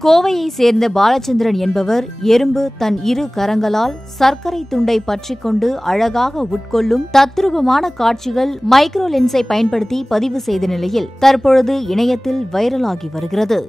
கோவையை சேர்ந்த பாலச்சந்திரன் என்பவர் எறும்பு தன் இரு கரங்களால் சர்க்கரை துண்டை பற்றிக்கொண்டு அழகாக உட்கொள்ளும் தத்ரூபமான காட்சிகள் மைக்ரோ லென்ஸை பயன்படுத்தி பதிவு செய்த நிலையில் தற்பொழுது இணையத்தில் வைரலாகி வருகிறது.